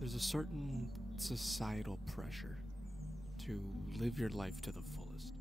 There's a certain societal pressure to live your life to the fullest.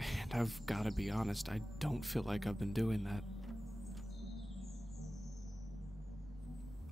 And I've gotta be honest, I don't feel like I've been doing that.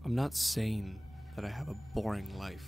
I'm not saying that I have a boring life.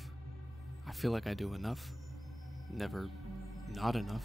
I feel like I do enough, never not enough.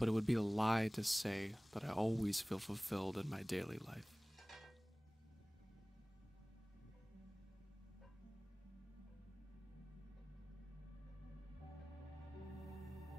But it would be a lie to say that I always feel fulfilled in my daily life.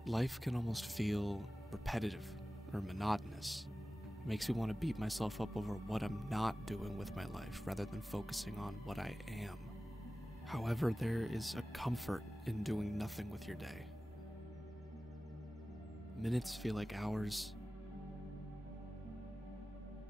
Life can almost feel repetitive or monotonous. It makes me want to beat myself up over what I'm not doing with my life rather than focusing on what I am. However, there is a comfort in doing nothing with your day. Minutes feel like hours.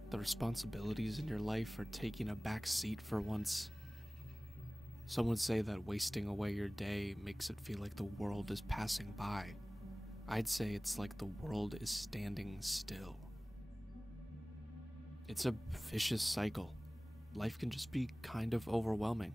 The responsibilities in your life are taking a back seat for once. Some would say that wasting away your day makes it feel like the world is passing by. I'd say it's like the world is standing still. It's a vicious cycle. Life can just be kind of overwhelming.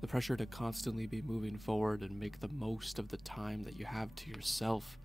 The pressure to constantly be moving forward and make the most of the time that you have to yourself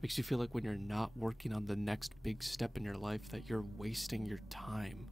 makes you feel like when you're not working on the next big step in your life that you're wasting your time.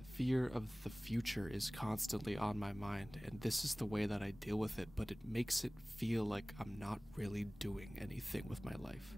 The fear of the future is constantly on my mind and this is the way that I deal with it, but it makes it feel like I'm not really doing anything with my life.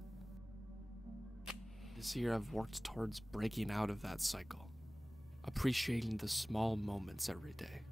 This year I've worked towards breaking out of that cycle, appreciating the small moments every day.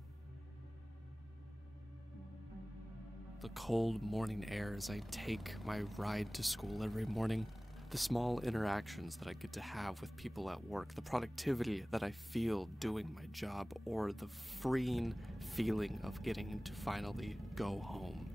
The cold morning air as I take my ride to school every morning, the small interactions that I get to have with people at work, the productivity that I feel doing my job, or the freeing feeling of getting to finally go home.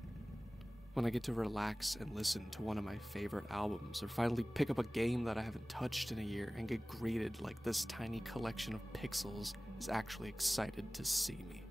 When I get to relax and listen to one of my favorite albums, or finally pick up a game that I haven't touched in a year and get greeted like this tiny collection of pixels is actually excited to see me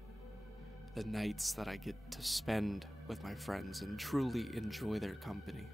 the nights that I get to spend with my friends and truly enjoy their company.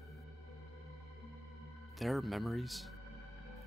There are memories,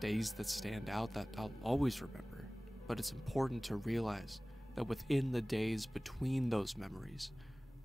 days that stand out that I'll always remember, but it's important to realize that within the days between those memories,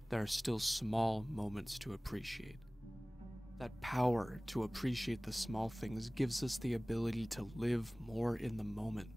there are still small moments to appreciate. That power to appreciate the small things gives us the ability to live more in the moment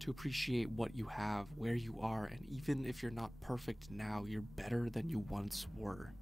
to appreciate what you have, where you are, and even if you're not perfect now, you're better than you once were.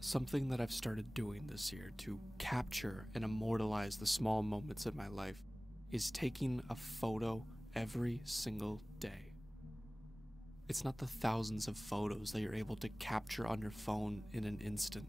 Something that I've started doing this year to capture and immortalize the small moments in my life is taking a photo every single day. It's not the thousands of photos that you're able to capture on your phone in an instant.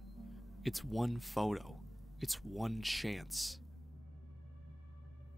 It's one photo. It's one chance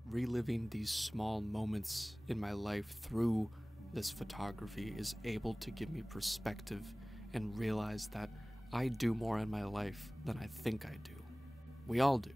reliving these small moments in my life through this photography is able to give me perspective and realize that I do more in my life than I think I do. We all do.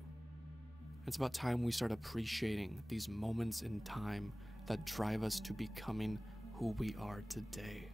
It's about time we start appreciating these moments in time that drive us to becoming who we are today.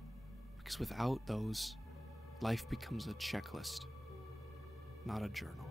Because without those, life becomes a checklist, not a journal.